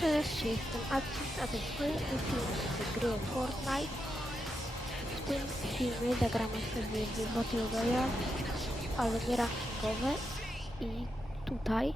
Cześć, jestem Adsis, a to jest kolejny film z gry Fortnite. W tym filmie zagramy sobie w Battle Royale, ale nie rankingowe. I tutaj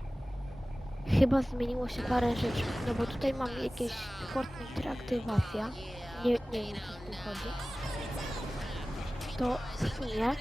chyba zmieniło się parę rzeczy, no bo tutaj mamy jakieś Fortnite reaktywacja. Nie, nie wiem co z tym chodzi. To w sumie...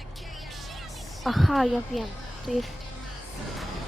Aha, ja wiem, to jest...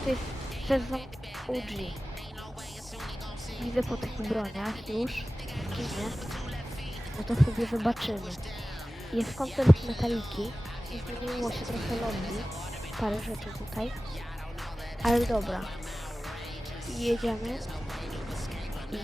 To jest sezon OG. Widzę po tych broniach już skinie. No to sobie zobaczymy. Jest kontent metaliki. Zmieniło się trochę lobby. Parę rzeczy tutaj. Ale dobra. Jedziemy. I...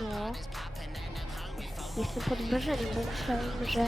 No... Jestem pod wrażeniem, bo myślałem, że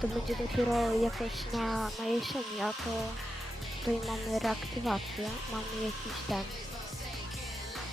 to będzie dopiero jakoś na, na jesieni, a to tutaj mamy reaktywację, mamy jakiś ten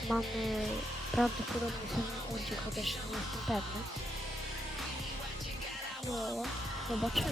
mamy prawdopodobnie sezon Udzi, chociaż nie jestem pewny. No, zobaczymy.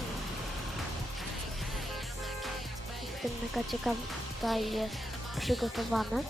Jestem mega ciekawy, tutaj jest przygotowany.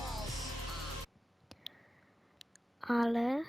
Ale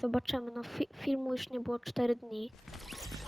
zobaczymy, no fi filmu już nie było 4 dni,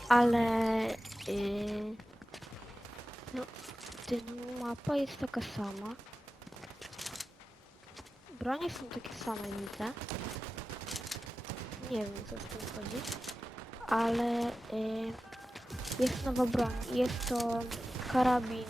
ale yy, no, ty, mapa jest taka sama. Bronie są takie same, widzę. Nie wiem, co z tym chodzi. Ale y, jest nowa broń. Jest to karabin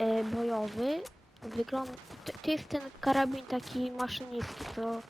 y, bojowy. Wygląda... To, to jest ten karabin taki maszynicki, to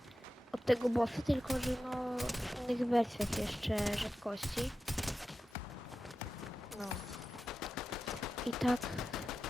od tego bossa, tylko że no w innych wersjach jeszcze rzadkości. No. I tak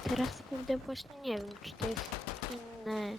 teraz kurde właśnie nie wiem, czy to jest inne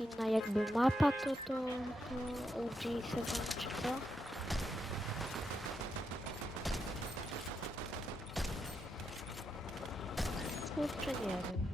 inna jakby mapa, to to, to OG7 czy co? Kurczę, nie wiem.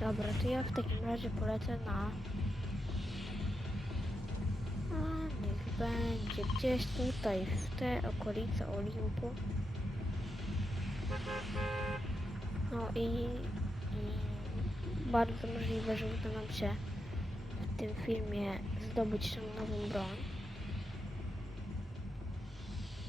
Dobra, to ja w takim razie polecę na... A, niech będzie gdzieś tutaj, w te okolice Olimpu. No i, bardzo możliwe, że uda nam się w tym filmie zdobyć tą nową broń.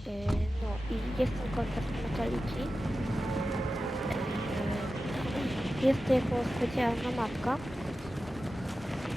Yy, no i jest ten kontakt metaliki. Yy, jest to jako specjalna mapka.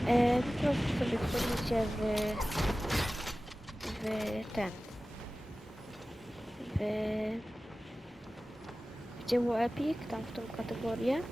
Yy, po prostu sobie wchodzicie w, w ten w dzieło Epic, tam w tą kategorię,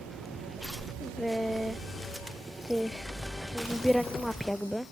w tych w map jakby.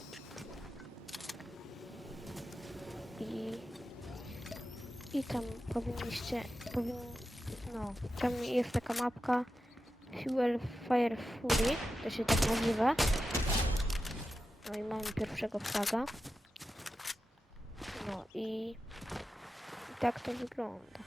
I, i tam powinniście, powin, no, tam jest taka mapka Fuel Fire Fury, to się tak nazywa. No i mamy pierwszego fraga. No i tak to wygląda.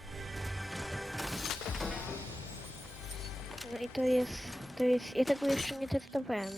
No i to jest, to jest, ja tego jeszcze nie testowałem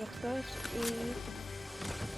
jak coś i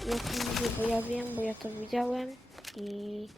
jak mówię, bo ja wiem, bo ja to widziałem i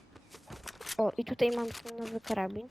o, i tutaj mam ten nowy karabin.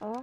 O.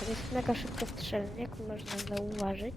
To jest mega szybko strzelny, jak można zauważyć.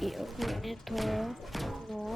I ogólnie to, no,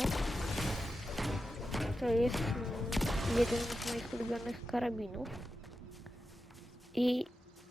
to jest jeden z moich ulubionych karabinów. I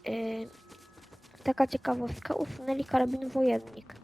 yy, taka ciekawostka, usunęli karabin wojennik,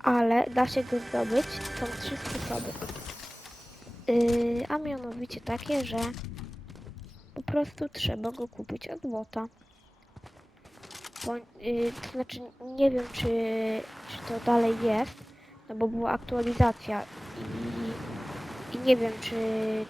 ale da się go zdobyć. Są trzy sposoby. Yy, a mianowicie takie, że po prostu trzeba go kupić od bota. Bo, yy, to znaczy nie wiem czy, czy to dalej jest, no bo była aktualizacja i, i nie wiem czy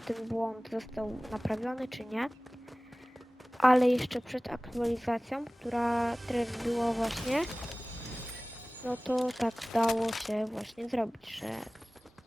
ten błąd został naprawiony czy nie ale jeszcze przed aktualizacją, która teraz była właśnie, no to tak dało się właśnie zrobić, że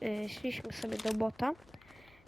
y, szliśmy sobie do bota,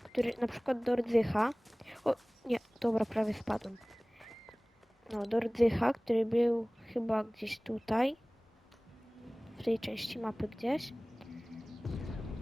który na przykład do rdzycha, o nie, dobra, prawie spadłem, no do rdzycha, który był chyba gdzieś tutaj, w tej części mapy gdzieś,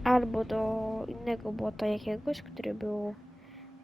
albo do innego bota jakiegoś, który był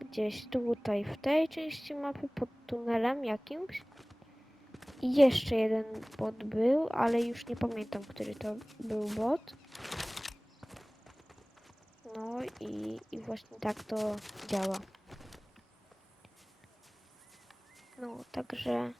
gdzieś tutaj w tej części mapy, pod tunelem jakimś. I jeszcze jeden bot był, ale już nie pamiętam, który to był bot. No i, i właśnie tak to działa. No, także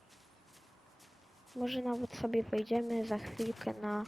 może nawet sobie wejdziemy za chwilkę na,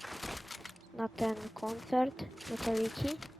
na ten koncert Metaliki.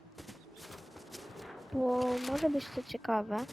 Bo może być to ciekawe.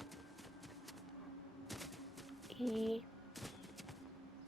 I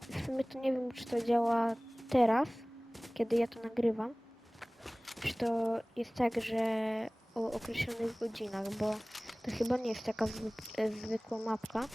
w sumie to nie wiem, czy to działa teraz, kiedy ja to nagrywam. Czy to jest tak, że o określonych godzinach, bo to chyba nie jest taka zwyk- zwykła mapka.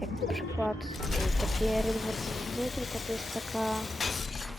Jak na przykład y, takie vs. Blue, tylko to jest taka,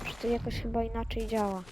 że to jakoś chyba inaczej działa.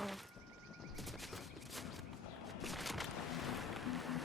No.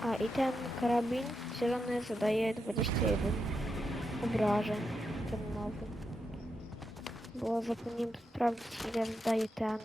A i ten karabin zielony zadaje 21 obrażeń, ten nowy. Bo zapomniałem sprawdzić ile zdaje ten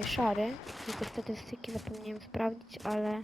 y, szary. Te statystyki zapomniałem sprawdzić, ale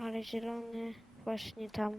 ale zielony właśnie tam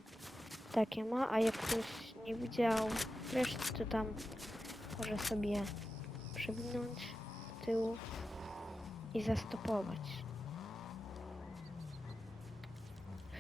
takie ma, a jak ktoś nie widział reszty, to tam może sobie przewinąć do tyłu i zastopować.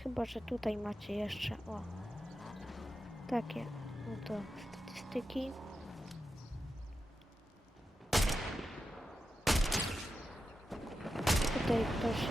Chyba, że tutaj macie jeszcze, o, takie oto statystyki. Tutaj ktoś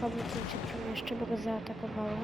Kobietę się przemieszczę, bo go zaatakowałem.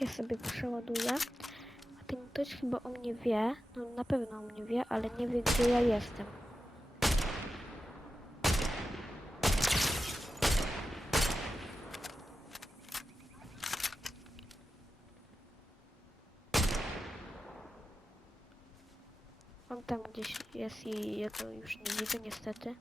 Ja sobie przeładuję. A ten ktoś chyba o mnie wie, no na pewno o mnie wie, ale nie wie gdzie ja jestem. On tam gdzieś jest i ja go już nie widzę niestety.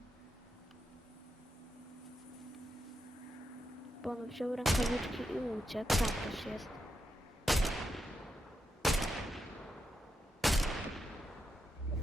Bo on wziął rękawiczki i uciekł. Tam też jest.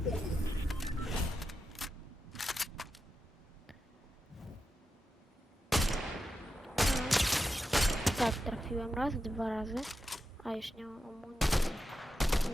No. Tak, trafiłem raz, dwa razy. A już nie mam amunicji.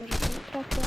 Może to nie trafię.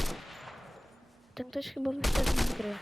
Ten ktoś chyba wyszedł z gry.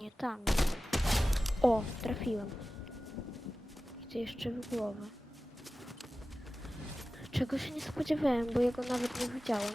Nie tam. O, trafiłem. Idzie jeszcze w głowę. Czego się nie spodziewałem, bo jego nawet nie widziałem.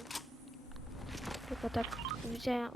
Tylko tak widziałem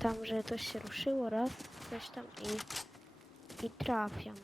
tam, że coś się ruszyło raz, coś tam i, i trafiam.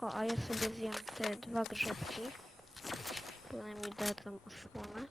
O, a ja sobie zjem te dwa grzybki. Potem mi dadzą osłonę.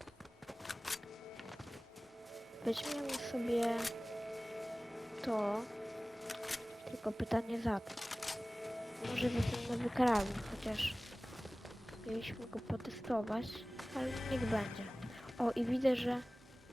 Weźmiemy sobie to. Tylko pytanie za to. Może ten nowy karabin, chociaż mieliśmy go potestować, ale niech będzie. O i widzę, że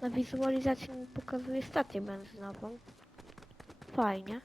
na wizualizacji mi pokazuje stację benzynową. Fajnie.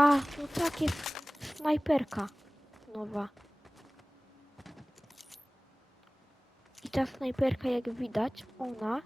A, no tak jest snajperka nowa. I ta snajperka jak widać, ona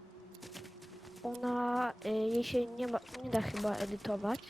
ona y, jej się nie, ma, nie da chyba edytować.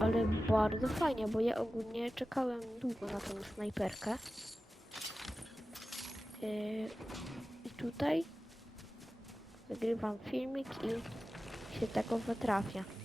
Ale bardzo fajnie, bo ja ogólnie czekałem długo na tą snajperkę. Y, I tutaj wygrywam filmik i się takowe trafia.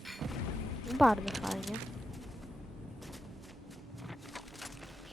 Bardzo fajnie.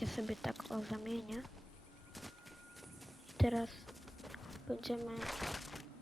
Ja sobie tak o zamienię. I teraz będziemy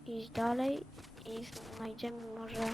iść dalej i znajdziemy może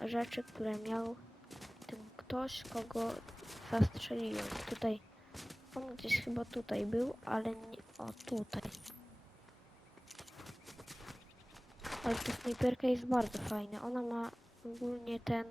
rzeczy, które miał ten ktoś, kogo zastrzeliłem. Tutaj, on gdzieś chyba tutaj był, ale nie, o tutaj. Ale ta snajperka jest bardzo fajna. Ona ma ogólnie ten...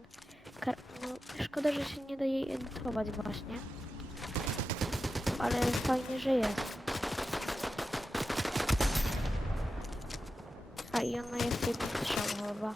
No, szkoda, że się nie da jej edytować właśnie. Ale fajnie, że jest. i ona jest jednostrzałowa.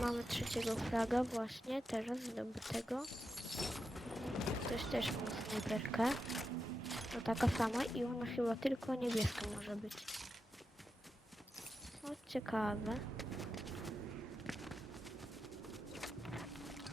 Mamy trzeciego fraga właśnie, teraz zdobytego. Ktoś też ma snajperkę. No taka sama i ona chyba tylko niebieska może być. No ciekawe.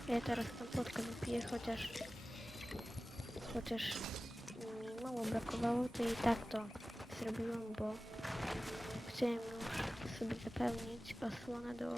Ja teraz tą potkę wypiję, chociaż chociaż mi mało brakowało, to i tak to zrobiłam, bo chciałem już sobie zapełnić osłonę do,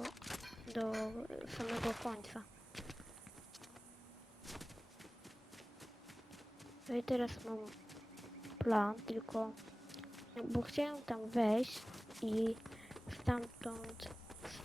do samego końca. No i teraz mam plan, tylko bo chciałem tam wejść i stamtąd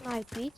snajpić,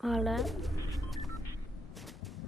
ale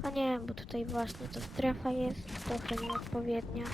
a nie, bo tutaj właśnie to strefa jest trochę nieodpowiednia.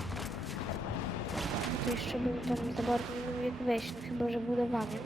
To jeszcze bym tam za bardzo nie mógł jak wejść, no chyba że budowaniem.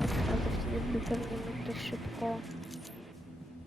Ale wtedy by pewnie mógł ktoś szybko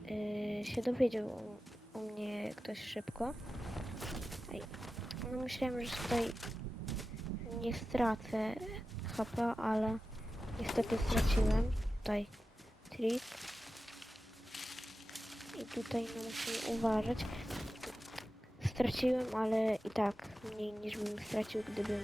yy, się dowiedział o, o mnie ktoś szybko. Ej. No myślałem, że tutaj nie stracę HP, ale niestety straciłem. Tutaj trik. I tutaj no musimy uważać. Straciłem, ale i tak mniej niż bym stracił, gdybym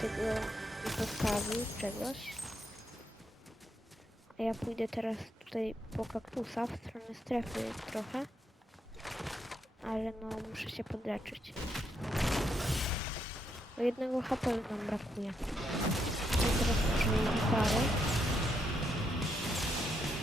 tego nie postawił czegoś. A ja pójdę teraz tutaj po kaktusa w stronę strefy trochę. Ale no muszę się podleczyć. Do jednego HP nam brakuje. I teraz użyję gitary.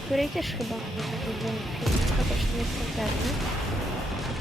Której też chyba nie nagrywałem filmu, chociaż nie jestem pewny.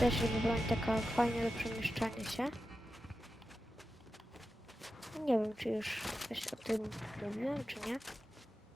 Też jest broń taka fajna do przemieszczania się. Nie wiem, czy już coś o tym mówiłem, czy nie.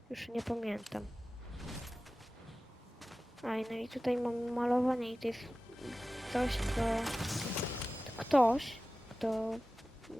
Już nie pamiętam. A no i tutaj mam malowanie i to jest coś, co... Ktoś, kto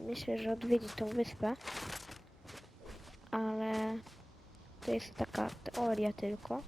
myślę, że odwiedzi tą wyspę. Ale to jest taka teoria tylko.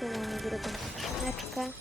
Tu mamy drugą skrzyneczkę.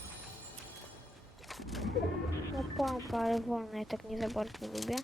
No pompa, ale wolna, ja tak nie za bardzo lubię.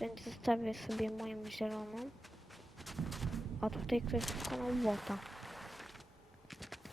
Więc zostawię sobie moją zieloną. A tutaj ktoś wykonał bota.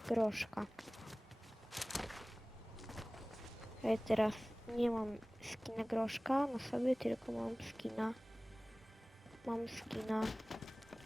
Groszka. Ja teraz nie mam skina groszka na sobie, tylko mam skina mam skina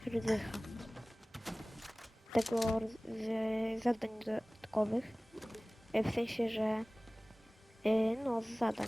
Rydzycha. Tego z zadań dodatkowych. E, W sensie, że e, no z zadań.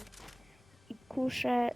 I kuszę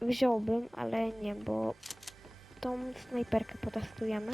wziąłbym, ale nie, bo tą snajperkę potestujemy.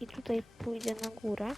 I tutaj pójdę na górę,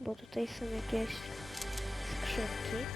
bo tutaj są jakieś skrzynki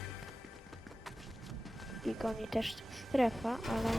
i goni też strefa, ale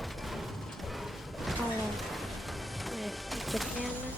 ale nie, uciekniemy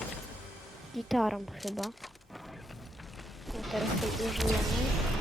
gitarą chyba. No teraz jej użyjemy.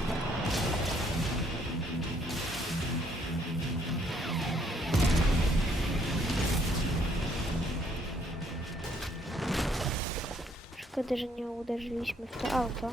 Szkoda, że nie uderzyliśmy w to auto,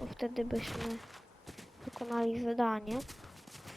bo wtedy byśmy wykonali zadanie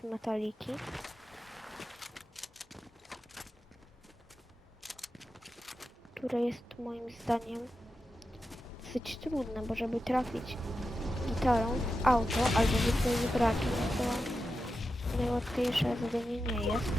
z metaliki. które jest moim zdaniem dosyć trudne, bo żeby trafić gitarą w auto albo wypełnić braki, no to najłatwiejsze zadanie nie jest.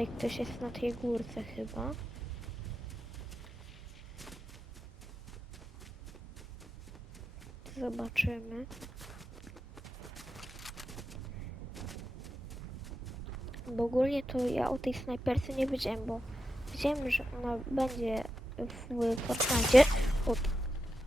Tutaj ktoś jest na tej górce chyba. Zobaczymy. Bo ogólnie to ja o tej snajperce nie wiedziałem, bo wiedziałem, że ona będzie w Fortnite.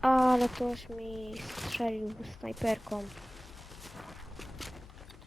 Ale ktoś mi strzelił snajperką.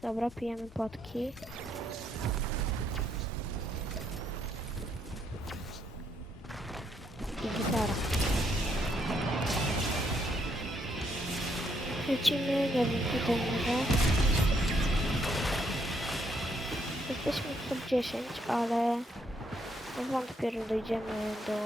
Dobra, pijemy potki. I gitara. Lecimy, nie wiem, tutaj może. Jesteśmy top 10, ale no wątpię, że dojdziemy do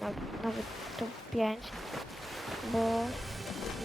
na, nawet top 5, bo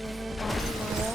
mamy mało,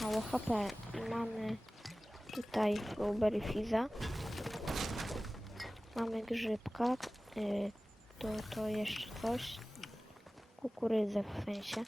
mało HP i mamy tutaj Flowberry Fiza, mamy grzybka, yy, to, to jeszcze coś, kukurydzę w sensie.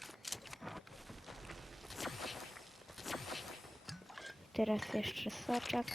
Teraz jeszcze soczek.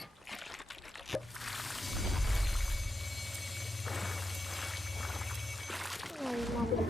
No i mamy,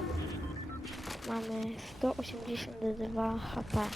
mamy 182 HP.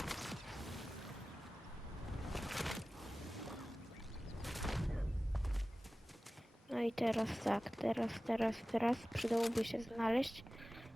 No i teraz tak, teraz, teraz, teraz przydałoby się znaleźć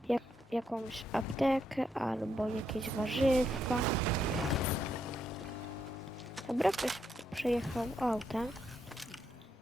jak, jakąś aptekę albo jakieś warzywka. Dobra, ktoś przejechał autem.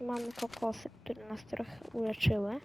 Mamy kokosy, które nas trochę uleczyły.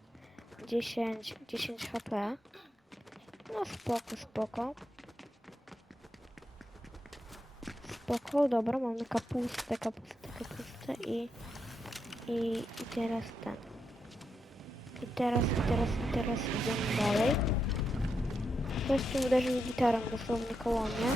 10, 10 HP. No spoko, spoko. Spoko, dobra, mamy kapustę, kapustę, kapustę i, i, teraz ten. I teraz, i teraz, i teraz idziemy dalej. Tu uderzył gitarą dosłownie koło mnie.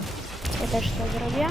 Ja też to zrobię.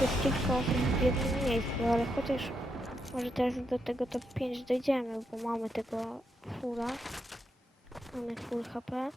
jest kilka osób w jednym miejscu, ale chociaż może teraz do tego top 5 dojdziemy, bo mamy tego fulla. Mamy full HP.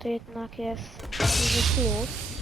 To jednak jest duży plus.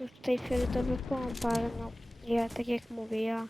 Już tutaj fioletowy pompa, ale no ja tak jak mówię, ja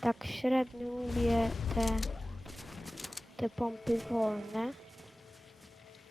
tak średnio lubię te, te pompy wolne.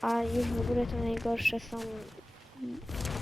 A już w ogóle to najgorsze są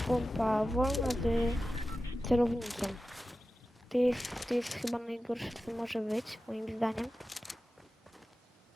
pompa wolna z celownikiem. To jest, to jest chyba najgorsze co może być, moim zdaniem.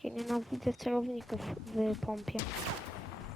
Ja nienawidzę celowników w pompie.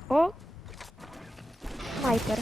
O! Snajper.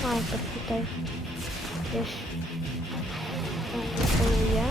Snajper tutaj gdzieś mnie poluje.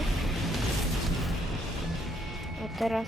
A teraz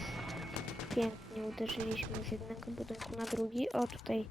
pięknie uderzyliśmy z jednego budynku na drugi. O, tutaj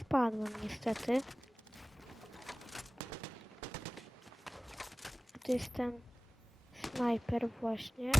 spadłem niestety. To jest ten snajper właśnie.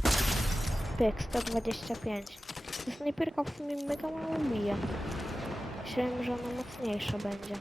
Pyk, 125. Ta snajperka w sumie mega mało bije. Myślałem, że ona mocniejsza będzie.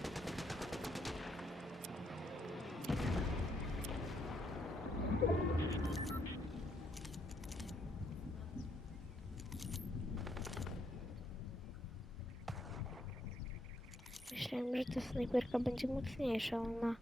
Myślałem, że ta snajperka będzie mocniejsza, ona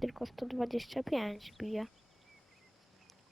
tylko 125 bije.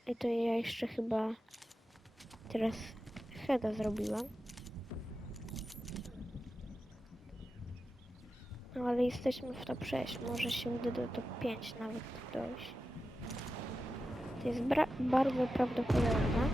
I to ja jeszcze chyba teraz heada zrobiłam. No ale jesteśmy w top 6, może się uda do top 5 nawet dojść. To jest bardzo prawdopodobne.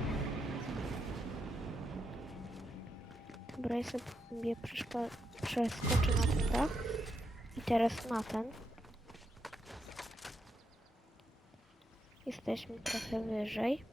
Dobra, ja sobie przeskoczę na ten dach. I teraz na ten. Jesteśmy trochę wyżej.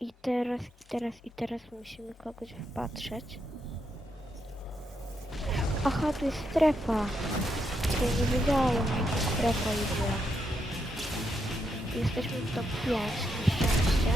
I teraz, i teraz, i teraz musimy kogoś wpatrzeć. Aha, tu jest strefa. Ja nie wiedziałem, że to strefa idzie. Jesteśmy w top 5 na szczęście.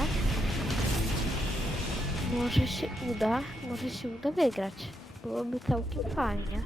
Może się uda, może się uda wygrać. Byłoby całkiem fajnie.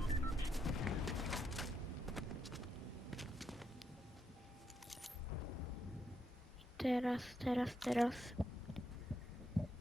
Teraz, teraz, teraz.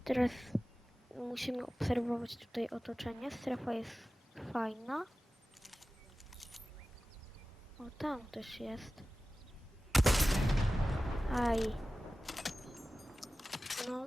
Teraz musimy obserwować tutaj otoczenie. Strefa jest fajna. O, tam też jest. Aj. No,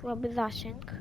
słaby zasięg.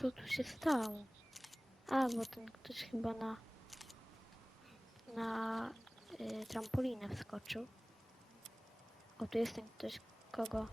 Co tu się stało? A, bo ten ktoś chyba na na y, trampolinę wskoczył. O, tu jest ten ktoś, kogo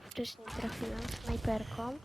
wcześniej trafiłem snajperką.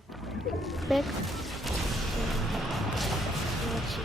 Pyk. Leci.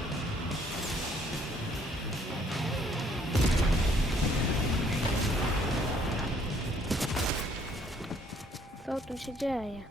Co tu się dzieje?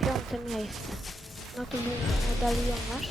Piąte miejsce. No to był medalionaż.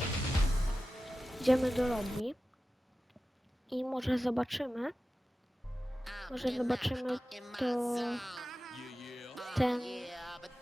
Idziemy do lobby. I może zobaczymy. Może zobaczymy to... Ten...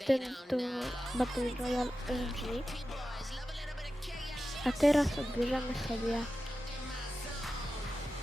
Ten to Battle Royale LG. A teraz odbierzemy sobie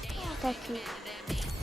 no, taki,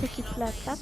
taki plecak.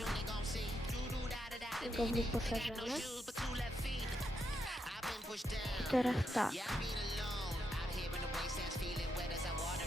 I go wyposażymy. I teraz tak.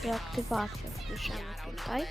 Reaktywację wpiszemy tutaj.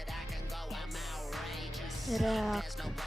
Reaktywa...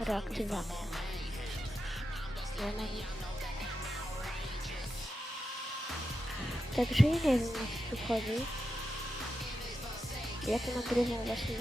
Reaktywacja. Także ja nie wiem o co tu chodzi. Ja to nagrywam właśnie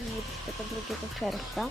22 czerwca.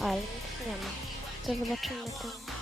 Ale nic nie ma. To zobaczymy ten...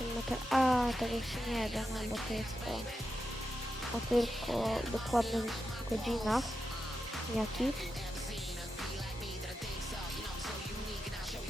ten. A, tego się nie da, no bo to jest o... O tylko dokładnych godzinach. Jakichś.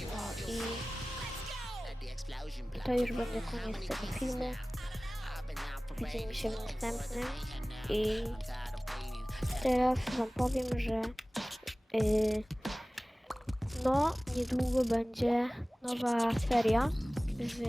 No i... To już będzie koniec tego filmu. Widzimy się w następnym i teraz wam powiem, że yy, no niedługo będzie nowa seria z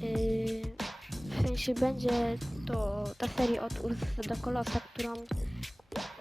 w sensie będzie to ta seria od Ursa do Kolosa, którą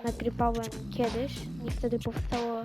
nagrywałem kiedyś. Niestety powstało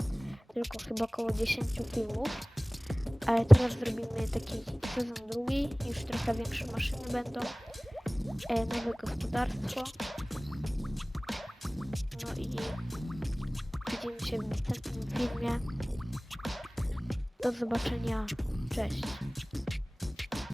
tylko chyba około 10 filmów. Ale teraz zrobimy taki sezon drugi, już trochę większe maszyny będą, e, nowe gospodarstwo. No i widzimy się w następnym filmie. Do zobaczenia, cześć.